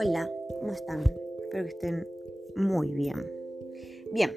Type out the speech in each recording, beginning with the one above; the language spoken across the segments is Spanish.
Hola, ¿cómo están? Espero que estén muy bien. Bien,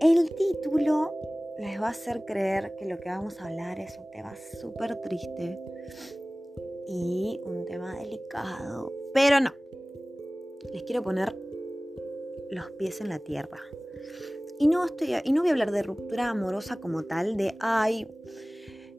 el título les va a hacer creer que lo que vamos a hablar es un tema súper triste y un tema delicado, pero no. Les quiero poner los pies en la tierra. Y no, estoy, y no voy a hablar de ruptura amorosa como tal, de, ay,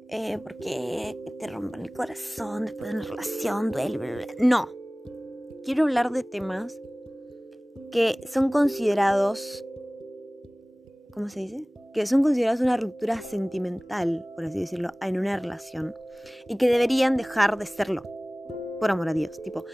eh, porque te rompen el corazón después de una relación, duele, No. Quiero hablar de temas que son considerados, ¿cómo se dice? Que son considerados una ruptura sentimental, por así decirlo, en una relación. Y que deberían dejar de serlo. Por amor a Dios. Tipo,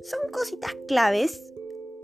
son cositas claves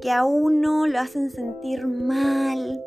que a uno lo hacen sentir mal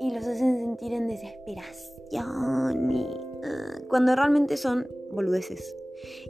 y los hacen sentir en desesperación y ah, cuando realmente son boludeces.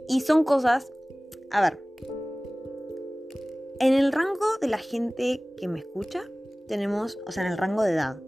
Y son cosas, a ver, en el rango de la gente que me escucha, tenemos, o sea, en el rango de edad,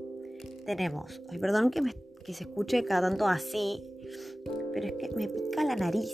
tenemos, perdón que, que se escuche cada tanto así, pero es que me pica la nariz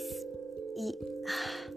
y ah,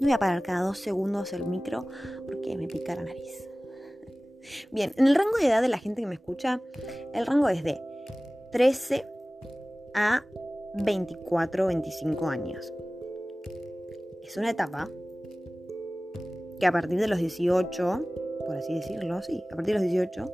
no voy a parar cada dos segundos el micro porque me pica la nariz. Bien, en el rango de edad de la gente que me escucha, el rango es de 13 a 24, 25 años. Es una etapa que a partir de los 18, por así decirlo, sí, a partir de los 18,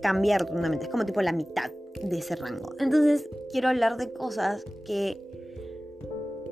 cambia rotundamente. Es como tipo la mitad de ese rango. Entonces, quiero hablar de cosas que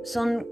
son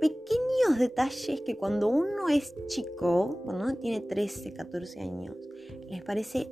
pequeños detalles que cuando uno es chico, cuando uno tiene 13, 14 años, les parece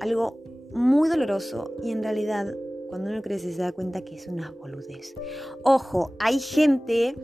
algo muy doloroso y en realidad cuando uno crece se da cuenta que es una boludez. Ojo, hay gente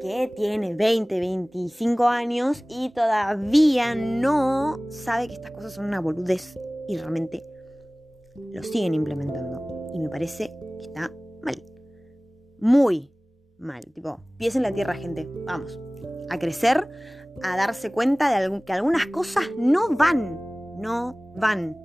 que tiene 20, 25 años y todavía no sabe que estas cosas son una boludez y realmente lo siguen implementando. Y me parece que está mal. Muy mal. Tipo, pies en la tierra, gente. Vamos. A crecer, a darse cuenta de que algunas cosas no van. No van.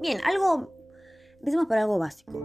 Bien, algo. Empecemos por algo básico.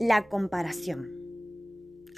La comparación.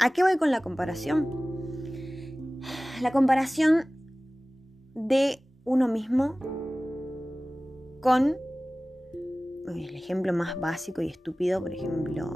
¿A qué voy con la comparación? La comparación de uno mismo con el ejemplo más básico y estúpido, por ejemplo,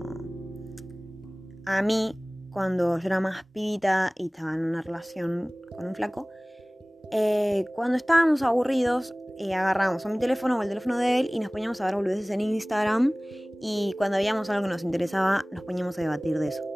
a mí, cuando yo era más pibita y estaba en una relación con un flaco, eh, cuando estábamos aburridos, eh, agarrábamos a mi teléfono o el teléfono de él y nos poníamos a ver boludeces en Instagram y cuando veíamos algo que nos interesaba nos poníamos a debatir de eso.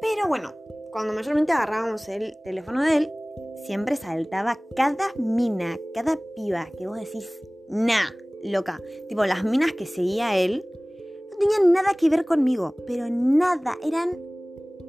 Pero bueno, cuando mayormente agarrábamos el teléfono de él, siempre saltaba cada mina, cada piba que vos decís, nah, loca. Tipo, las minas que seguía él tenían nada que ver conmigo, pero nada, eran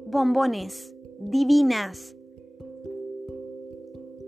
bombones, divinas.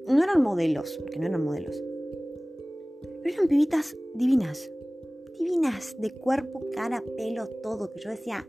No eran modelos, porque no eran modelos, pero eran pibitas divinas, divinas, de cuerpo, cara, pelo, todo, que yo decía,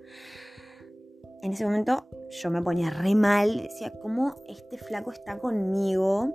en ese momento yo me ponía re mal, decía, ¿cómo este flaco está conmigo?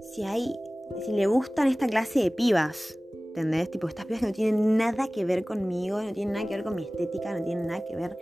Si hay, si le gustan esta clase de pibas. ¿entendés? Tipo, estas pibas no tienen nada que ver conmigo, no tienen nada que ver con mi estética, no tienen nada que ver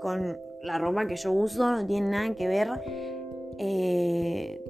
con la ropa que yo uso, no tienen nada que ver eh,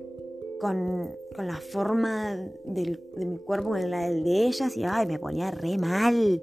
con, la forma de mi cuerpo con la del de ellas. Y ay, me ponía re mal,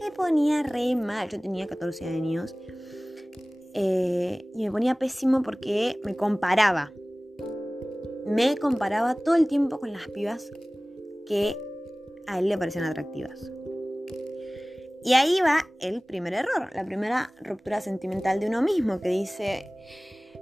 me ponía re mal. Yo tenía 14 años. Eh, y me ponía pésimo porque me comparaba. Me comparaba todo el tiempo con las pibas que a él le parecían atractivas. Y ahí va el primer error, la primera ruptura sentimental de uno mismo, que dice,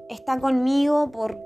está conmigo por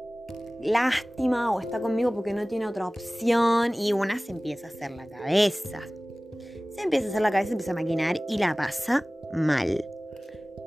lástima o está conmigo porque no tiene otra opción y una se empieza a hacer la cabeza. Se empieza a hacer la cabeza, empieza a maquinar y la pasa mal.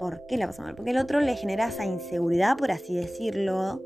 ¿Por qué la pasa mal? Porque el otro le genera esa inseguridad, por así decirlo,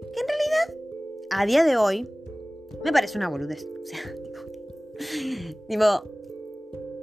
que en realidad, a día de hoy, me parece una boludez. O sea, tipo,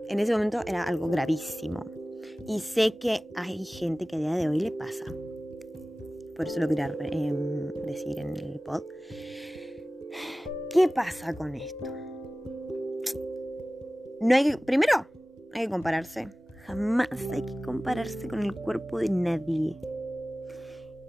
en ese momento era algo gravísimo. Y sé que hay gente que a día de hoy le pasa. Por eso lo quería em, decir en el pod. ¿Qué pasa con esto? No hay primero, hay que compararse. Jamás hay que compararse con el cuerpo de nadie.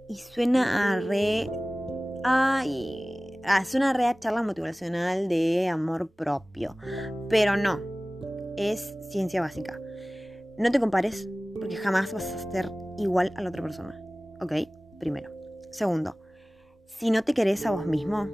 y suena a re... Ay, ah, suena a re charla motivacional de amor propio. Pero no, es ciencia básica. No te compares porque jamás vas a ser igual a la otra persona. ¿Ok? Primero. Segundo, si no te querés a vos mismo,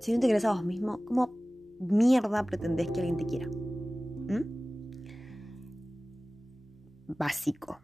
si no te querés a vos mismo, ¿cómo mierda pretendés que alguien te quiera? ¿Mm? Básico.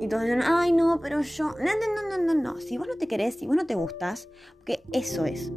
Y dicen, ay no, pero yo, no, no, no, no, no. Si vos no te querés, si vos no te gustas, porque eso es.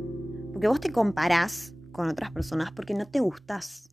Porque vos te comparás con otras personas porque no te gustas.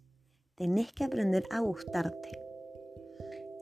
Tenés que aprender a gustarte.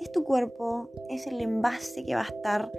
Es tu cuerpo, es el envase que va a estar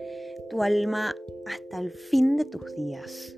tu alma hasta el fin de tus días.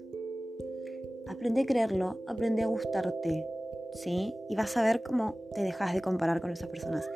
Aprende a creerlo, aprende a gustarte, ¿sí? Y vas a ver cómo te dejas de comparar con esas personas.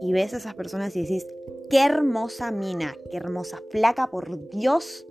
Y ves a esas personas y decís, qué hermosa mina, qué hermosa flaca, por Dios,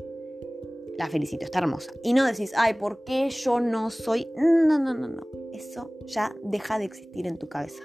la felicito, está hermosa. Y no decís, ay, ¿por qué yo no soy? No, no, no, no. Eso ya deja de existir en tu cabeza.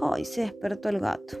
Ay, se despertó el gato.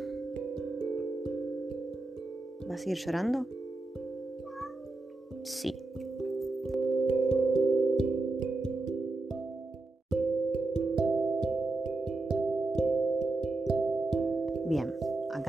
¿Va a seguir llorando? Sí.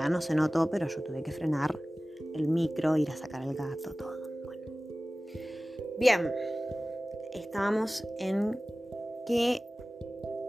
No se notó, pero yo tuve que frenar el micro, ir a sacar el gato, todo. Bueno. Bien, estábamos en que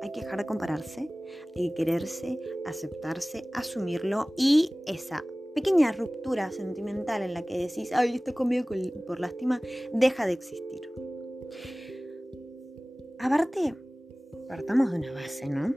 hay que dejar de compararse, hay que quererse, aceptarse, asumirlo y esa pequeña ruptura sentimental en la que decís, ay, estoy conmigo por lástima, deja de existir. Aparte, partamos de una base, ¿no?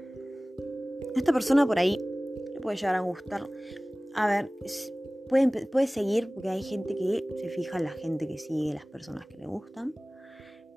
Esta persona por ahí puede llegar a gustar. A ver, puede, puede seguir, porque hay gente que se fija en la gente que sigue, las personas que le gustan.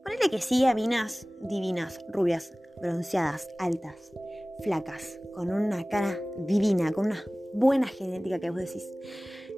Ponele que sigue a minas divinas, rubias, bronceadas, altas, flacas, con una cara divina, con una buena genética que vos decís,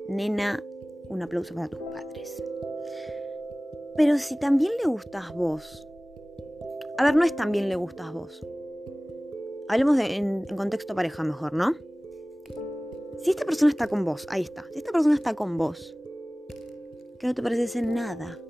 nena, un aplauso para tus padres. Pero si también le gustas vos, a ver, no es también le gustas vos. Hablemos en contexto pareja mejor, ¿no? Si esta persona está con vos, ahí está. Si esta persona está con vos, que no te pareces en nada,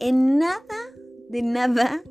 en nada, de nada,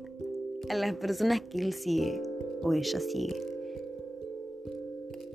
a las personas que él sigue o ella sigue.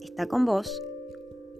Está con vos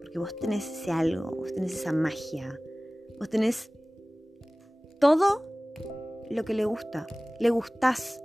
porque vos tenés ese algo, vos tenés esa magia, vos tenés todo lo que le gusta, le gustás.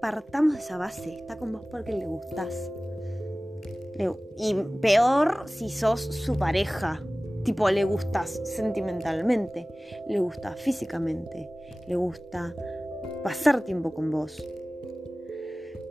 Partamos de esa base, está con vos porque le gustás. Y peor si sos su pareja, tipo le gustas sentimentalmente, le gusta físicamente, le gusta pasar tiempo con vos.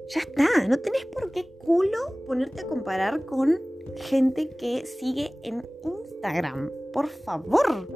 Ya está, no tenés por qué culo ponerte a comparar con gente que sigue en Instagram. Por favor.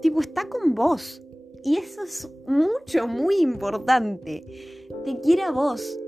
Tipo, está con vos. Y eso es mucho, muy importante. Te quiere a vos.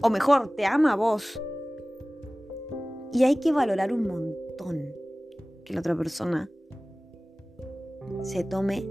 O mejor, te ama a vos. Y hay que valorar un montón que la otra persona se tome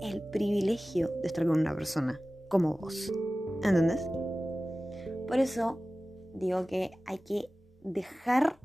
el privilegio de estar con una persona como vos. ¿Entendés? Por eso digo que hay que dejar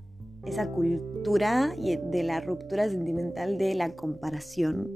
esa cultura de la ruptura sentimental de la comparación.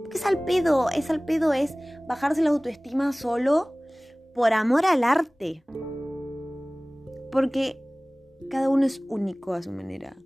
Porque es al pedo, es al pedo, es bajarse la autoestima solo por amor al arte. Porque cada uno es único a su manera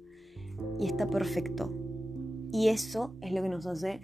y está perfecto. Y eso es lo que nos hace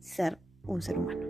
ser un ser humano.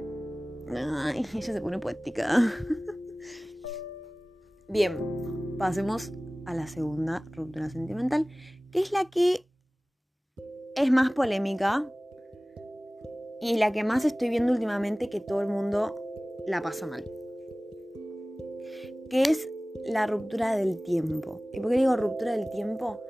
Ay, ella se pone poética. Bien, pasemos a la segunda ruptura sentimental, que es la que es más polémica y la que más estoy viendo últimamente que todo el mundo la pasa mal. Que es la ruptura del tiempo. ¿Y por qué digo ruptura del tiempo?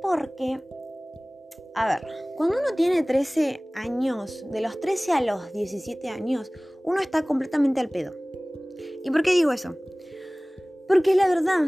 Porque, a ver, cuando uno tiene 13 años, de los 13 a los 17 años, uno está completamente al pedo. ¿Y por qué digo eso? Porque la verdad,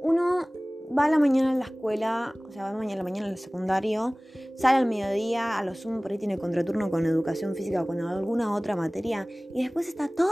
uno va a la mañana a la escuela, o sea, va a la mañana al secundario, sale al mediodía, a lo sumo por ahí tiene contraturno con educación física o con alguna otra materia, y después está todo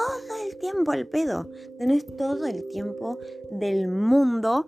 el tiempo al pedo. Tenés todo el tiempo del mundo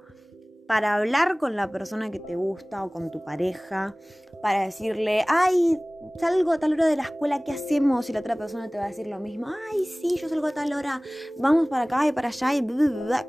para hablar con la persona que te gusta o con tu pareja, para decirle, ay, salgo a tal hora de la escuela, ¿qué hacemos? Y la otra persona te va a decir lo mismo, ay, sí, yo salgo a tal hora, vamos para acá y para allá, y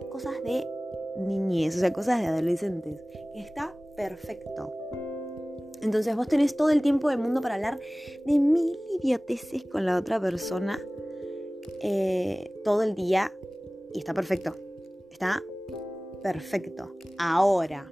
cosas de niñez, o sea, cosas de adolescentes, está perfecto. Entonces vos tenés todo el tiempo del mundo para hablar de mil idioteces con la otra persona eh, todo el día y está perfecto. Está perfecto. Ahora,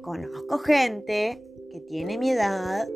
conozco gente que tiene mi edad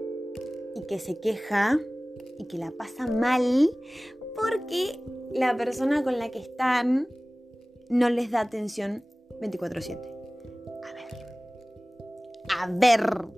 y que se queja y que la pasa mal porque la persona con la que están no les da atención 24/7. A ver. A ver.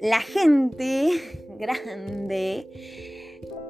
La gente grande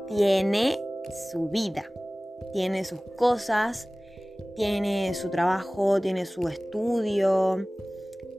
tiene su vida, tiene sus cosas, tiene su trabajo, tiene su estudio,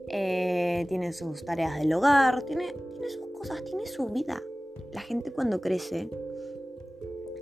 eh, tiene sus tareas del hogar, tiene, tiene sus cosas, tiene su vida. La gente cuando crece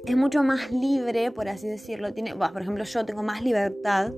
es mucho más libre, por así decirlo. Tiene, por ejemplo, yo tengo más libertad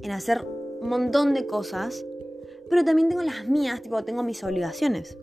en hacer un montón de cosas, pero también tengo las mías, tipo, tengo mis obligaciones.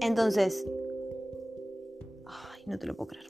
Entonces, ay, no te lo puedo creer.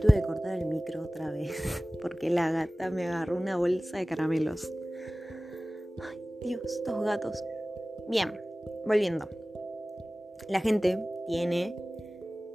Tuve que cortar el micro otra vez porque la gata me agarró una bolsa de caramelos. Dios, estos gatos. Bien, volviendo. La gente tiene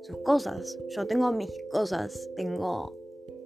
sus cosas. Yo tengo mis cosas. Tengo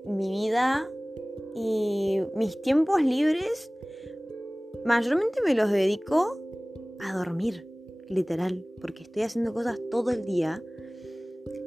mi vida y mis tiempos libres mayormente me los dedico a dormir, literal, porque estoy haciendo cosas todo el día.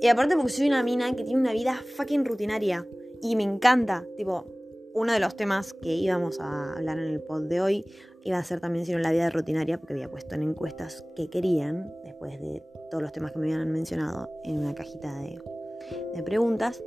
Y aparte porque soy una mina que tiene una vida fucking rutinaria y me encanta, tipo, uno de los temas que íbamos a hablar en el pod de hoy iba a ser también sino la vida rutinaria, porque había puesto en encuestas que querían, después de todos los temas que me habían mencionado en una cajita de, preguntas,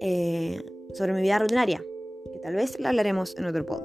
eh, sobre mi vida rutinaria que tal vez la hablaremos en otro pod.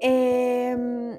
Em,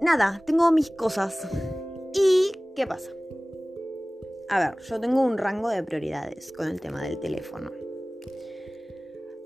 nada, tengo mis cosas. ¿Y qué pasa? A ver, yo tengo un rango de prioridades con el tema del teléfono.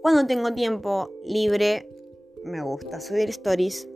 Cuando tengo tiempo libre, me gusta subir stories.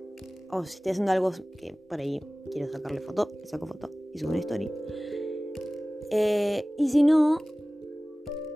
O si estoy haciendo algo que por ahí quiero sacarle foto, saco foto y subo una story. Eh, y si no,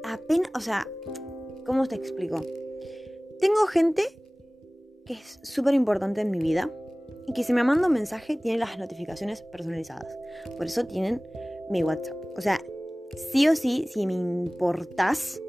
apenas, o sea, ¿cómo te explico? Tengo gente que es súper importante en mi vida y que si me manda un mensaje tiene las notificaciones personalizadas. Por eso tienen mi WhatsApp. O sea, sí o sí, si me importas,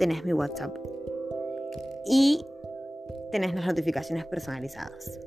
tenés mi WhatsApp. Y tenés las notificaciones personalizadas.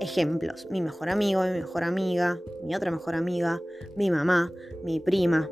Ejemplos, mi mejor amigo, mi mejor amiga, mi otra mejor amiga, mi mamá, mi prima.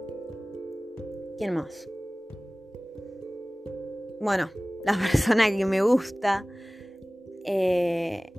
¿Quién más? Bueno, la persona que me gusta. Eh,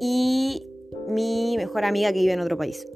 y mi mejor amiga que vive en otro país.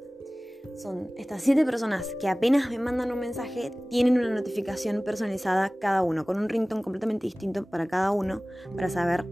Son estas siete personas que apenas me mandan un mensaje, tienen una notificación personalizada cada uno, con un ringtone completamente distinto para cada uno, para saber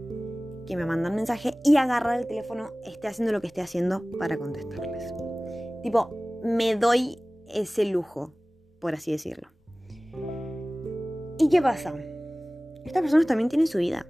que me mandan mensaje y agarrar el teléfono, esté haciendo lo que esté haciendo para contestarles. Tipo, me doy ese lujo, por así decirlo. ¿Y qué pasa? estas personas también tienen su vida.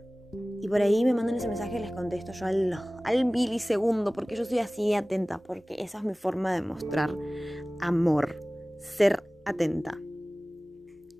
Y por ahí me mandan ese mensaje y les contesto yo al, al segundo porque yo soy así atenta, porque esa es mi forma de mostrar amor, ser atenta.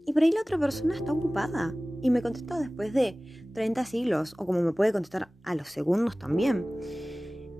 Y por ahí la otra persona está ocupada y me contesta después de 30 siglos, o como me puede contestar a los segundos también.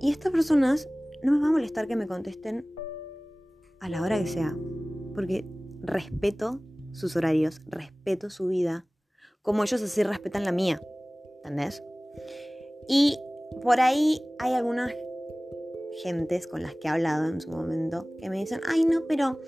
Y estas personas no me va a molestar que me contesten a la hora que sea, porque respeto sus horarios, respeto su vida, como ellos así respetan la mía. Y por ahí hay algunas gentes con las que he hablado en su momento que me dicen, ay no, pero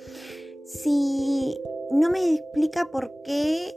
si no me explica por qué,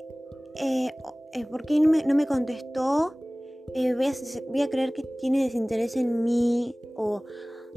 eh, eh por qué no me, contestó, eh, voy, a, voy, a, creer que tiene desinterés en mí, o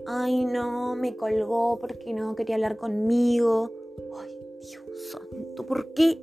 ay no, me colgó porque no quería hablar conmigo. Ay, Dios santo, ¿por qué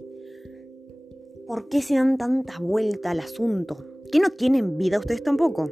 ¿Por qué se dan tanta vuelta al asunto? ¿Que no tienen vida ustedes tampoco?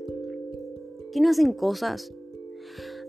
¿Que no hacen cosas?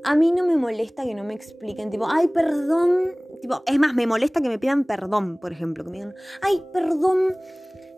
A mí no me molesta que no me expliquen, tipo, ay, perdón. Tipo, es más, me molesta que me pidan perdón, por ejemplo. Que me digan, ay, perdón,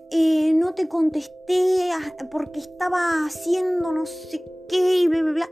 eh, no te contesté porque estaba haciendo no sé qué y bla, bla, bla.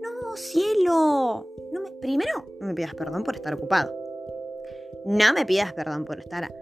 No, cielo. No me, primero, no me pidas perdón por estar ocupado. No me pidas perdón por estar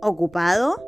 ocupado,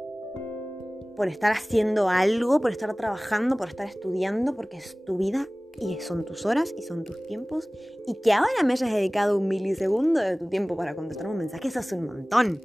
por estar haciendo algo, por estar trabajando, por estar estudiando, porque es tu vida y son tus horas y son tus tiempos. Y que ahora me hayas dedicado un milisegundo de tu tiempo para contestar un mensaje, eso es un montón.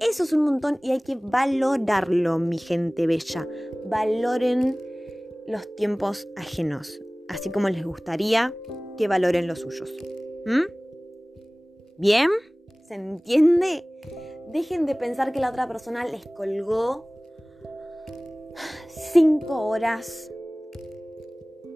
Eso es un montón y hay que valorarlo, mi gente bella. Valoren los tiempos ajenos, así como les gustaría que valoren los suyos. ¿Mm? ¿Bien? ¿Se entiende? Dejen de pensar que la otra persona les colgó cinco horas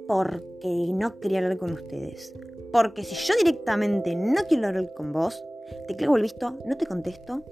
porque no quería hablar con ustedes. Porque si yo directamente no quiero hablar con vos, te clavo el visto, no te contesto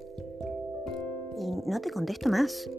y no te contesto más.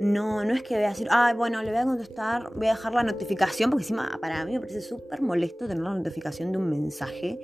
No, no es que voy a decir, ay, bueno, le voy a contestar, voy a dejar la notificación, porque encima para mí me parece súper molesto tener la notificación de un mensaje.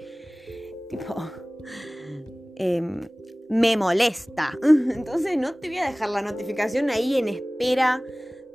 Tipo, em, me molesta. Entonces no te voy a dejar la notificación ahí en espera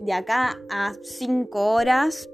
de acá a 5 horas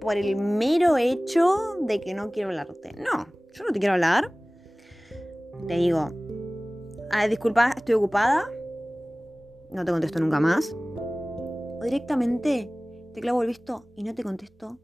por el mero hecho de que no quiero hablarte. No, yo no te quiero hablar. Te digo, ah, disculpa, estoy ocupada. No te contesto nunca más. O directamente te clavo el visto y no te contesto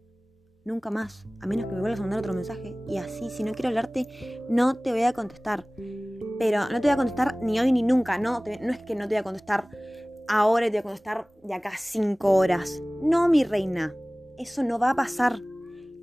nunca más. A menos que me vuelvas a mandar otro mensaje. Y así, si no quiero hablarte, no te voy a contestar. Pero no te voy a contestar ni hoy ni nunca. No, no es que no te voy a contestar ahora te voy a contestar de acá cinco horas. No, mi reina. Eso no va a pasar.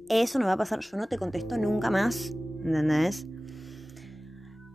Eso no va a pasar. Yo no te contesto nunca más. ¿Entendés?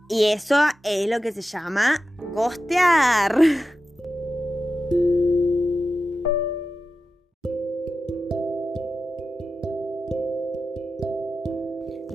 Y eso es lo que se llama gostear.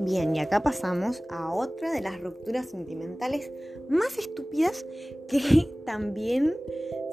Bien, y acá pasamos a otra de las rupturas sentimentales más estúpidas que también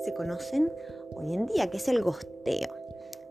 se conocen hoy en día, que es el gosteo.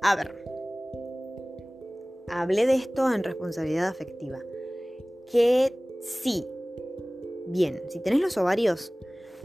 A ver, hablé de esto en responsabilidad afectiva. Que sí, bien, si tenés los ovarios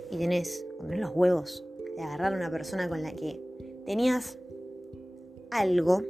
y tenés, tenés los huevos de agarrar a una persona con la que tenías algo,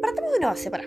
partamos de una base para.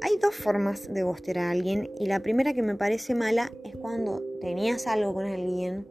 Hay dos formas de gostear a alguien y la primera que me parece mala es cuando tenías algo con alguien,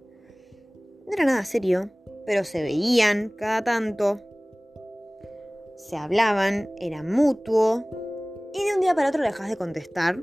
no era nada serio, pero se veían cada tanto, se hablaban, era mutuo, y de un día para otro dejas de contestar.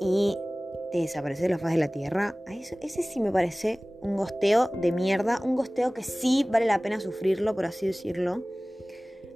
Y te desaparece de la faz de la tierra. ese sí me parece un gosteo de mierda, un gosteo que sí vale la pena sufrirlo, por así decirlo.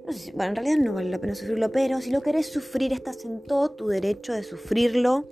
No sé si, bueno, en realidad no vale la pena sufrirlo, pero si lo querés sufrir, estás en todo tu derecho de sufrirlo,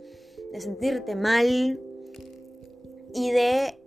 de sentirte mal y de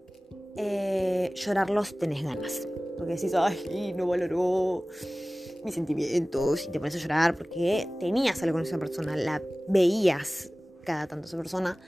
eh, llorarlo si tenés ganas. Porque decís, ay, no valoró mis sentimientos y te pones a llorar porque tenías algo con esa persona, la veías cada tanto esa persona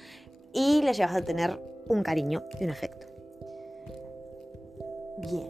y le llevas a tener un cariño y un afecto. Bien.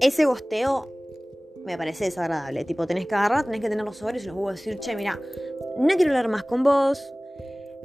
Ese gosteo me parece desagradable. Tipo, tenés que agarrar, tenés que tener los ovarios y los a decir, che, mira, no quiero hablar más con vos.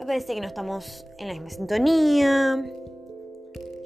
Me parece que no estamos en la misma sintonía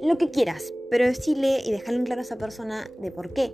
lo que quieras, pero decirle y dejarle en claro a esa persona de por qué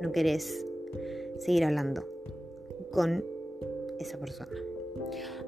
no querés seguir hablando con esa persona.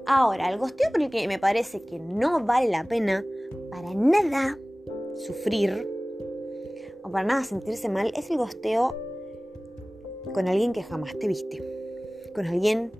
Ahora, el gosteo por el que me parece que no vale la pena para nada sufrir o para nada sentirse mal es el gosteo con alguien que jamás te viste. Con alguien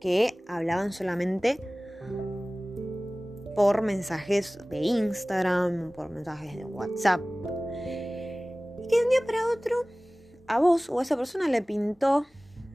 que hablaban solamente por mensajes de Instagram, por mensajes de WhatsApp. Y que de un día para otro a vos o a esa persona le pintó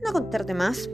no contarte más,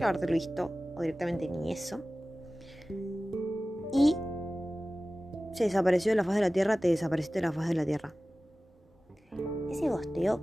haberte visto, o directamente ni eso. Y se desapareció de la faz de la tierra, te desapareciste de la faz de la tierra. Ese gosteo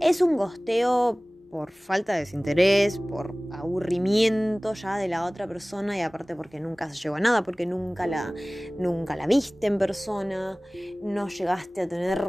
es un gosteo por falta de desinterés, por aburrimiento ya de la otra persona y aparte porque nunca se llegó a nada, porque nunca la, nunca la viste en persona, no llegaste a tener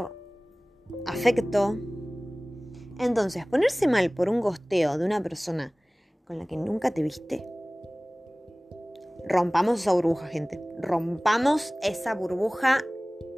afecto. Entonces, ponerse mal por un gosteo de una persona con la que nunca te viste. Rompamos esa burbuja, gente. Rompamos esa burbuja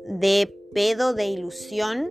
de pedo, de ilusión,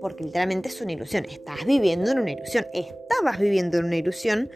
porque literalmente es una ilusión. Estás viviendo en una ilusión. Estabas viviendo en una ilusión.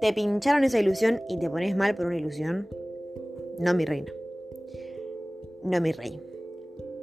Te pincharon esa ilusión y te pones mal por una ilusión. No, mi reina. No, mi rey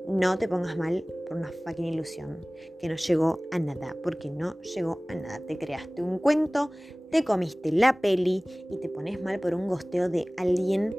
no te pongas mal por una fucking ilusión que no llegó a nada, porque no llegó a nada. Te creaste un cuento, te comiste la peli y te pones mal por un gosteo de alguien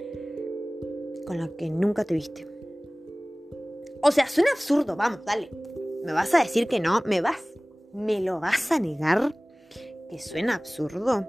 con lo que nunca te viste. O sea, suena absurdo, vamos, dale. ¿Me vas a decir que no? ¿Me vas? ¿Me lo vas a negar? ¿Que suena absurdo?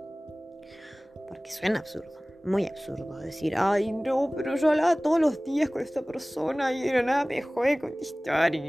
Porque suena absurdo muy absurdo decir, ay, no, pero yo hablaba todos los días con esta persona y de nada me dejó de contestar. Y...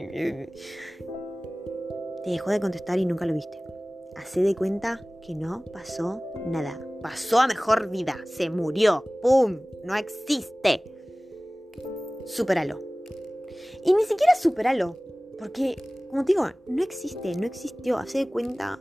Te dejó de contestar y nunca lo viste. Hacé de cuenta que no pasó nada. Pasó a mejor vida. Se murió. ¡Pum! No existe. Superalo. Y ni siquiera superalo. Porque, como te digo, no existe, no existió. Hacé de cuenta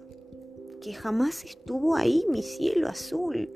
que jamás estuvo ahí mi cielo azul.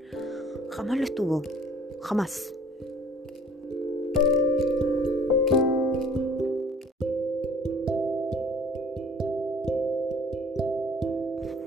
Jamás lo estuvo. Jamás.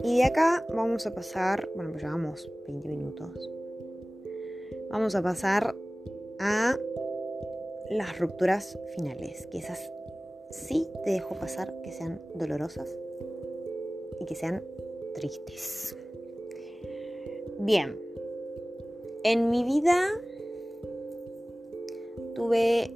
Y de acá vamos a pasar, bueno, pues llevamos 20 minutos. Vamos a pasar a las rupturas finales, que esas sí te dejo pasar que sean dolorosas y que sean tristes. Bien, en mi vida tuve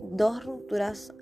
dos rupturas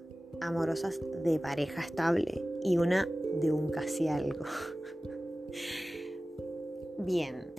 amorosas de pareja estable y una de un casi algo. Bien.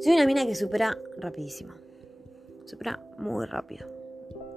Soy una mina que supera rapidísimo. Supera muy rápido.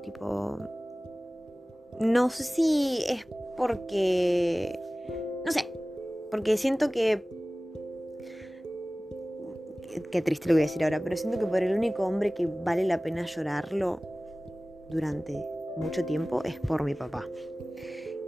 Tipo... No sé si es porque... No sé. Porque siento que qué triste lo voy a decir ahora, pero siento que por el único hombre que vale la pena llorarlo durante mucho tiempo es por mi papá,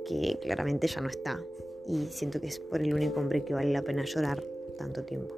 que claramente ya no está. Y siento que es por el único hombre que vale la pena llorar tanto tiempo.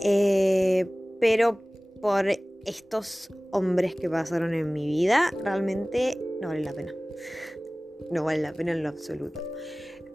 Eh, pero por estos hombres que pasaron en mi vida, realmente no vale la pena. No vale la pena en lo absoluto.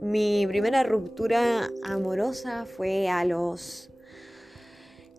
Mi primera ruptura amorosa fue a los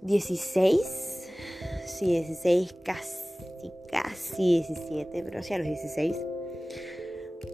16. Sí, 16, casi, casi 17, pero sí a los 16.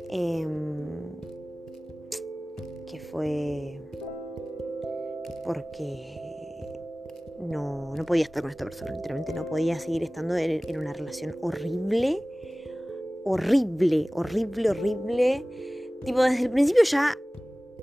Em, que fue porque no, no, podía estar con esta persona, literalmente no podía seguir estando en una relación horrible, horrible, horrible, horrible Tipo, desde el principio ya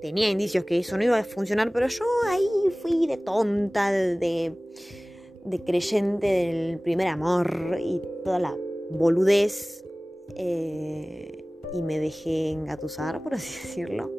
tenía indicios que eso no iba a funcionar, pero yo ahí fui de tonta, de, creyente del primer amor y toda la boludez. Eh, y me dejé engatusar, por así decirlo.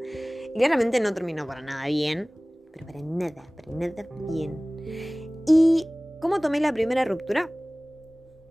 Y claramente no terminó para nada bien, pero para nada, para nada bien. ¿Y cómo tomé la primera ruptura?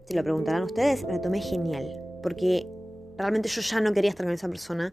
Se lo preguntarán ustedes, me tomé genial, porque realmente yo ya no quería estar con esa persona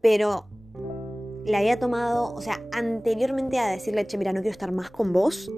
pero le había tomado, o sea, anteriormente a decirle, che, mira, no quiero estar más con vos,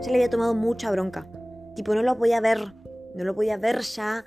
ya le había tomado mucha bronca. Tipo, no lo podía ver, no lo podía ver ya.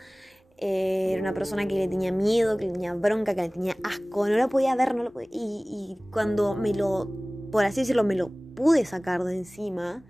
Eh, era una persona que le tenía miedo, que le tenía bronca, que le tenía asco, no lo podía ver, no lo podía... Y cuando me lo, por así decirlo, me lo pude sacar de encima,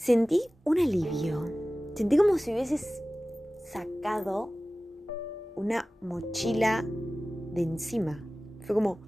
sentí un alivio. Sentí como si hubieses sacado una mochila de encima. Fue como...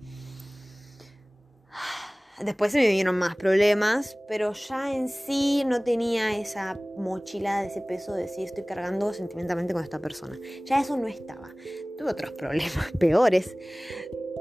Después se me vinieron más problemas, pero ya en sí no tenía esa mochila de ese peso de si estoy cargando sentimentalmente con esta persona. Ya eso no estaba. Tuve otros problemas peores,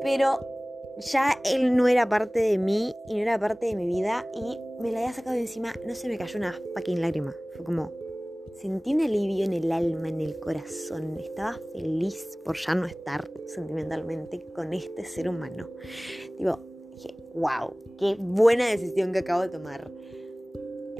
pero ya él no era parte de mí y no era parte de mi vida y me la había sacado de encima. No se me cayó una fucking lágrima. Fue como, Sentí un alivio en el alma, en el corazón. Estaba feliz por ya no estar sentimentalmente con este ser humano. Digo, dije, wow, qué buena decisión que acabo de tomar.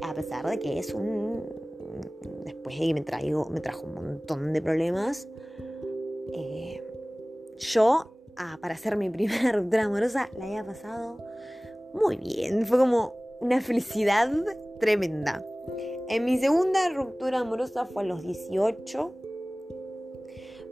A pesar de que es un... Después de que me, traigo, me trajo un montón de problemas. Eh, yo para hacer mi primera ruptura amorosa, la había pasado muy bien. Fue como una felicidad tremenda. En mi segunda ruptura amorosa fue a los 18.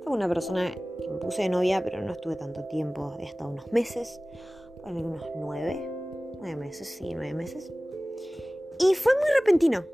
Fue una persona que me puse de novia, pero no estuve tanto tiempo, hasta unos meses, unos nueve, nueve meses, sí, nueve meses. Y fue muy repentino.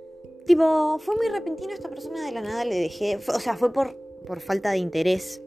Tipo, fue muy repentino esta persona de la nada le dejé, o sea, fue por, por falta de interés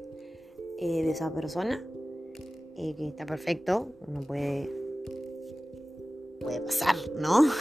eh, de esa persona, eh, está perfecto, no puede, puede pasar, ¿no?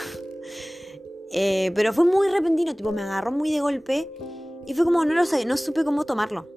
Eh, pero fue muy repentino, tipo, me agarró muy de golpe y fue como, no lo sé, no supe cómo tomarlo.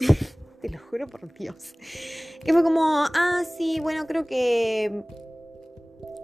Te lo juro por Dios. Que fue como, ah, sí, bueno, creo que.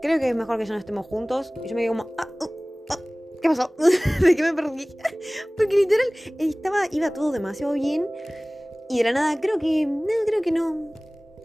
Creo que es mejor que ya no estemos juntos. Y yo me quedé como, ah, uh, ah ¿qué pasó? ¿De qué me perdí? Porque literal, estaba, iba todo demasiado bien. Y de la nada, creo que. No, creo que no.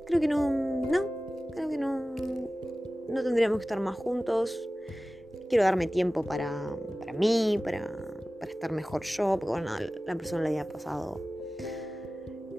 Creo que no. No. Creo que no. No tendríamos que estar más juntos. Quiero darme tiempo para, para mí, para, para estar mejor yo. Porque bueno, la persona le había pasado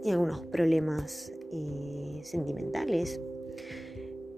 tiene algunos problemas eh, sentimentales,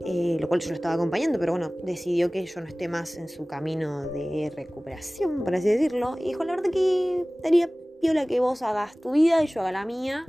eh, lo cual yo lo estaba acompañando, pero bueno, decidió que yo no esté más en su camino de recuperación, por así decirlo, y dijo, la verdad que estaría piola que vos hagas tu vida y yo haga la mía.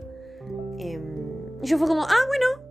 Em, y yo fue como, ah, bueno,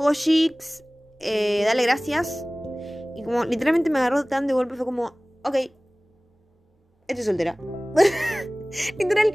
Joshix, eh, dale gracias. Y como literalmente me agarró tan de golpe, fue como, ok, estoy soltera. Literal,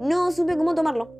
no supe cómo tomarlo.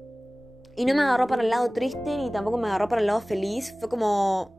Y no me agarró para el lado triste ni tampoco me agarró para el lado feliz. Fue como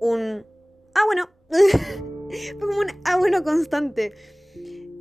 un... Ah, bueno. Fue como un... Ah, bueno, constante.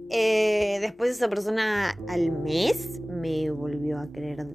Eh, después esa persona al mes me volvió a querer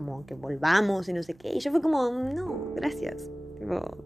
como que volvamos y no sé qué. Y yo fue como, no, gracias.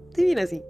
estoy bien así.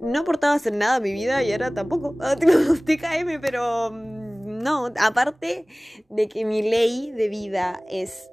No, aportaba hacer nada a mi vida y ahora tampoco. Ah, tipo, TKM, pero mm, no. Aparte de que mi ley de vida es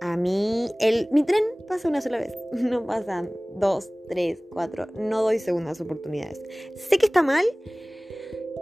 a mí, el, mi tren pasa una sola vez, no pasan dos, tres, cuatro, no doy segundas oportunidades. Sé que está mal,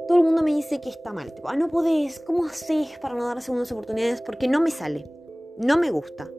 todo el mundo me dice que está mal. Tipo, ah, no podés, ¿cómo haces para no dar segundas oportunidades? Porque no me sale, no me gusta.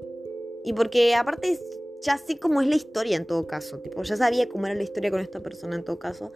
Y porque aparte ya sé cómo es la historia en todo caso. Tipo, ya sabía cómo era la historia con esta persona en todo caso.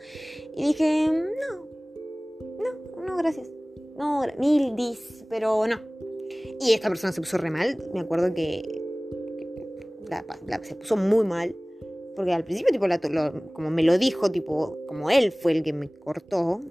Y dije, no, no, no, gracias. No, mil dis, pero no. Y esta persona se puso re mal. Me acuerdo que, se puso muy mal. Porque al principio, tipo, como me lo dijo, tipo, como él fue el que me cortó.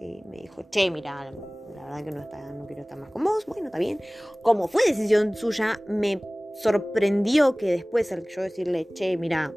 Y me dijo, che, mira, la verdad que no, quiero estar más con vos. Bueno, está bien. Como fue decisión suya, me sorprendió que después al yo decirle, che, mira,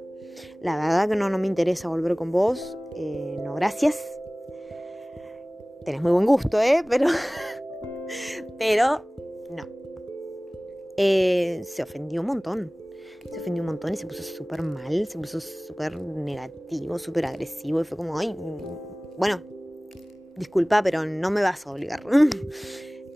la verdad que no, no me interesa volver con vos. Eh, no, gracias. Tenés muy buen gusto, ¿eh? Pero... pero no. Eh, se ofendió un montón. Se ofendió un montón y se puso súper mal, se puso súper negativo, súper agresivo. Y fue como, ay, bueno, disculpa, pero no me vas a obligar.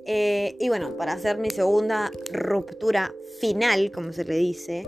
Eh, y bueno, para hacer mi segunda ruptura final, como se le dice,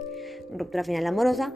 ruptura final amorosa,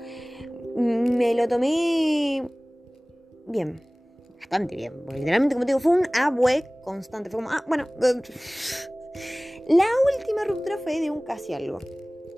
me lo tomé bien, bastante bien. Porque literalmente, como te digo, fue un abue constante. Fue como, ah, bueno. La última ruptura fue de un casi algo.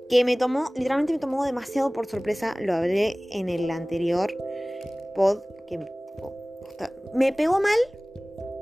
Que me tomó, literalmente me tomó demasiado por sorpresa. Lo hablé en el anterior pod. Que me pegó mal.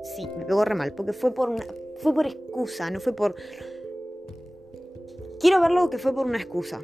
Sí, me pegó re mal. Porque fue por una. Fue por excusa, no fue por. Quiero verlo que fue por una excusa.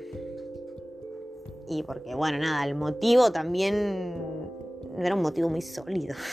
Y porque, bueno, nada, el motivo también. Era un motivo muy sólido.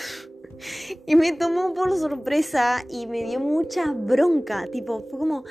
Y me tomó por sorpresa y me dio mucha bronca. Tipo, fue como,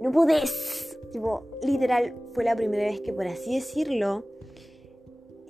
no podés. Tipo, literal, fue la primera vez que, por así decirlo,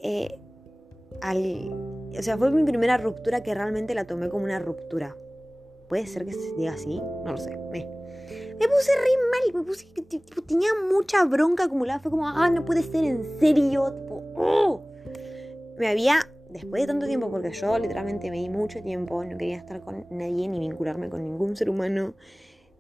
eh, al, o sea, fue mi primera ruptura que realmente la tomé como una ruptura. ¿Puede ser que se diga así? No lo sé. Me, me puse re mal, me puse, tipo, tenía mucha bronca acumulada. Fue como, ah, no puede ser en serio. Oh. Me había después de tanto tiempo, porque yo literalmente me di mucho tiempo, no quería estar con nadie ni vincularme con ningún ser humano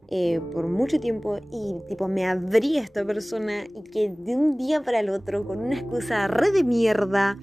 eh, por mucho tiempo y tipo me abrí a esta persona y que de un día para el otro, con una excusa re de mierda,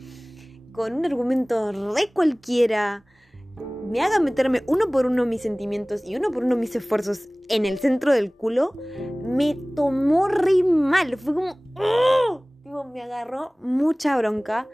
con un argumento re cualquiera, me haga meterme uno por uno mis sentimientos y uno por uno mis esfuerzos en el centro del culo, me tomó re mal. Fue como, ¡oh! Me agarró mucha bronca.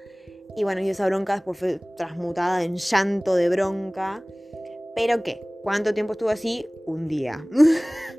Y bueno, y esa bronca después fue transmutada en llanto de bronca. Pero ¿qué? ¿Cuánto tiempo estuvo así? Un día.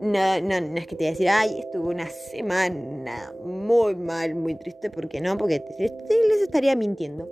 no, no, no es que te voy a decir, ay, estuvo una semana muy mal, muy triste. ¿Por qué no? Porque les estaría mintiendo.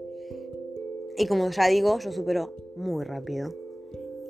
Y como ya digo, yo supero muy rápido.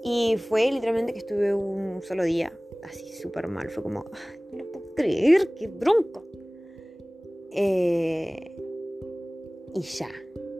Y fue literalmente que estuve un solo día así súper mal. Fue como, no lo puedo creer, qué bronco. Eh, y ya.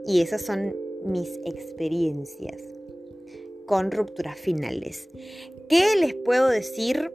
Y esas son mis experiencias con rupturas finales. ¿Qué les puedo decir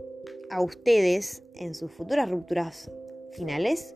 a ustedes en sus futuras rupturas finales?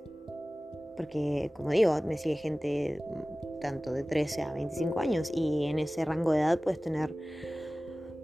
Porque, como digo, me sigue gente tanto de 13 a 25 años y en ese rango de edad puedes tener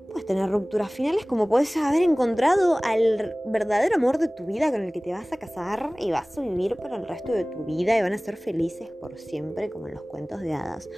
puedes tener rupturas finales como puedes haber encontrado al verdadero amor de tu vida con el que te vas a casar y vas a vivir por el resto de tu vida y van a ser felices por siempre como en los cuentos de hadas.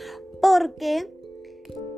Porque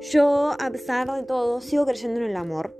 yo, a pesar de todo, sigo creyendo en el amor,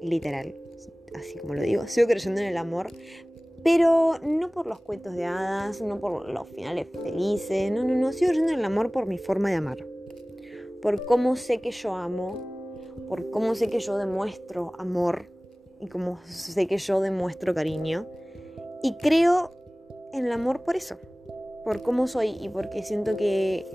literal, así como lo digo, sigo creyendo en el amor, pero no por los cuentos de hadas, no por los finales felices, no, no, no, sigo creyendo en el amor por mi forma de amar, por cómo sé que yo amo por cómo sé que yo demuestro amor y cómo sé que yo demuestro cariño. Y creo en el amor por eso, por cómo soy y porque siento que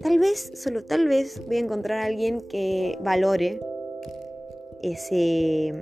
tal vez, solo tal vez, voy a encontrar a alguien que valore ese,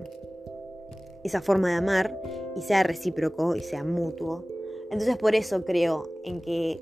esa forma de amar y sea recíproco y sea mutuo. Entonces por eso creo en que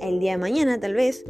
el día de mañana tal vez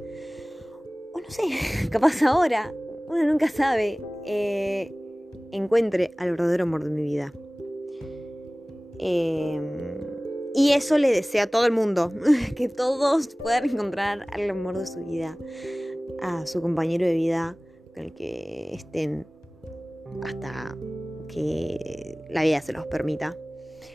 no sé, capaz ahora, uno nunca sabe, eh, encuentre al verdadero amor de mi vida. Em, y eso le deseo a todo el mundo, que todos puedan encontrar al amor de su vida, a su compañero de vida con el que estén hasta que la vida se los permita.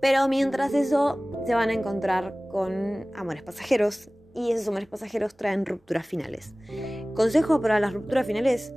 Pero mientras eso, se van a encontrar con amores pasajeros y esos amores pasajeros traen rupturas finales. Consejo para las rupturas finales,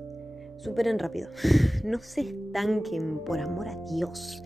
superen rápido. No se estanquen, por amor a Dios.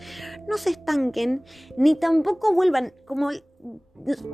No se estanquen, ni tampoco vuelvan como...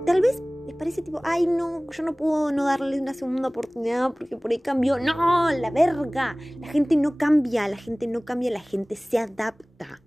Tal vez les parece tipo, ay no, yo no puedo no darle una segunda oportunidad porque por ahí cambió. No, la verga. La gente no cambia, la gente no cambia, la gente se adapta.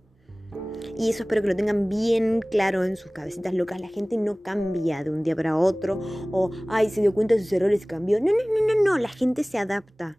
Y eso espero que lo tengan bien claro en sus cabecitas locas. La gente no cambia de un día para otro. O, ay, se dio cuenta de sus errores y cambió. No, no, no, no, no. La gente se adapta.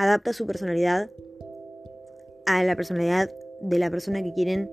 Adapta su personalidad a la personalidad de la persona que quieren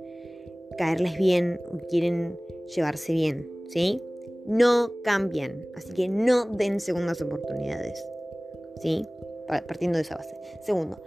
caerles bien o quieren llevarse bien. ¿Sí? No cambian. Así que no den segundas oportunidades. ¿Sí? Partiendo de esa base. Segundo,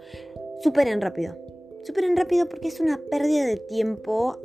superen rápido superen rápido porque es una pérdida de tiempo,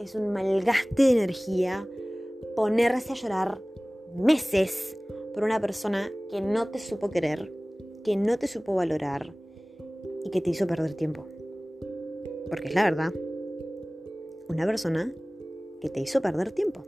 es un malgaste de energía ponerse a llorar meses por una persona que no te supo querer, que no te supo valorar y que te hizo perder tiempo. Porque es la verdad, una persona que te hizo perder tiempo.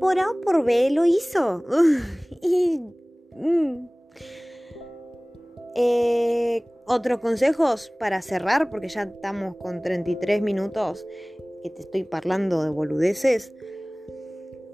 Por A o por B lo hizo. y... Mm. Eh, otros consejos para cerrar, porque ya estamos con 33 minutos que te estoy hablando de boludeces.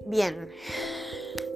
Bien,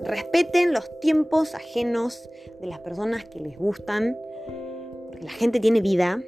respeten los tiempos ajenos de las personas que les gustan, porque la gente tiene vida.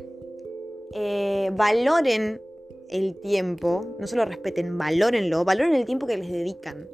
Eh, valoren el tiempo, no solo respeten, valórenlo, valoren el tiempo que les dedican.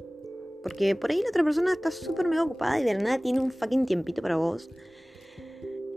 Porque por ahí la otra persona está súper mega ocupada y de nada tiene un fucking tiempito para vos.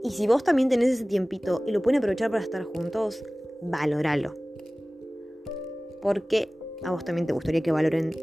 Y si vos también tenés ese tiempito y lo pueden aprovechar para estar juntos, valoralo. Porque a vos también te gustaría que valoren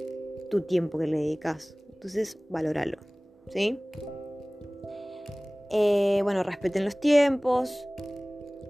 tu tiempo que le dedicas. Entonces, valoralo. ¿Sí? Eh, bueno, respeten los tiempos.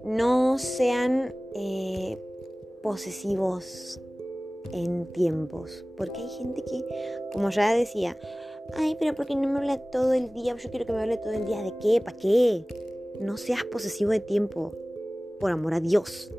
No sean eh, posesivos en tiempos. Porque hay gente que, como ya decía, ay, pero ¿por qué no me habla todo el día? Yo quiero que me hable todo el día. ¿De qué? ¿Para qué? no seas posesivo de tiempo, por amor a Dios.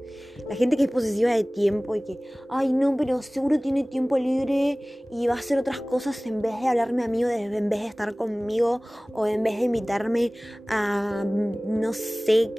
La gente que es posesiva de tiempo y que, ay no, pero seguro tiene tiempo libre y va a hacer otras cosas en vez de hablarme a mí o en vez de estar conmigo o en vez de invitarme a, no sé,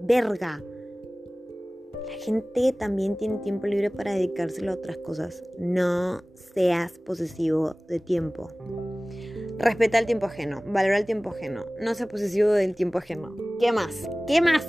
verga. La gente también tiene tiempo libre para dedicárselo a otras cosas. No seas posesivo de tiempo. Respeta el tiempo ajeno, valora el tiempo ajeno, no seas posesivo del tiempo ajeno. ¿Qué más? ¿Qué más?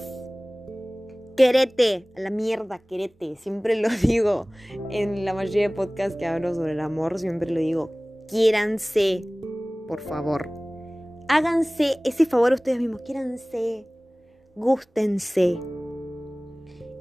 Querete, a la mierda, querete. Siempre lo digo en la mayoría de podcasts que hablo sobre el amor, siempre lo digo. Quiéranse, por favor. Háganse ese favor a ustedes mismos, quiéranse, gústense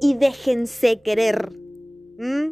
y déjense querer. ¿Mm?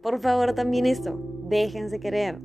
Por favor, también eso, déjense querer.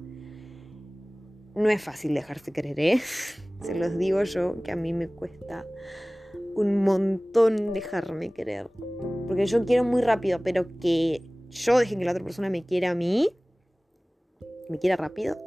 No es fácil dejarse querer, ¿eh? Se los digo yo, que a mí me cuesta un montón dejarme querer. Porque yo quiero muy rápido, pero que yo deje que la otra persona me quiera a mí, me quiera rápido,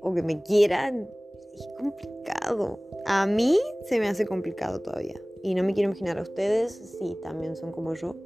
o que me quiera, es complicado. A mí se me hace complicado todavía. Y no me quiero imaginar a ustedes si también son como yo.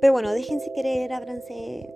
Pero bueno, déjense querer, ábranse.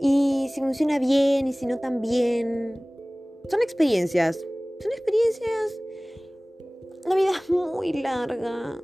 Y si funciona bien y si no tan bien, son experiencias. Son experiencias. La vida es muy larga.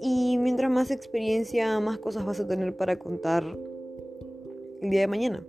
Y mientras más experiencia, más cosas vas a tener para contar el día de mañana.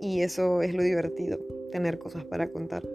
Y eso es lo divertido, tener cosas para contar.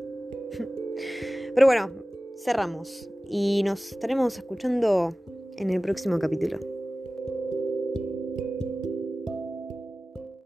Pero bueno, cerramos y nos estaremos escuchando en el próximo capítulo.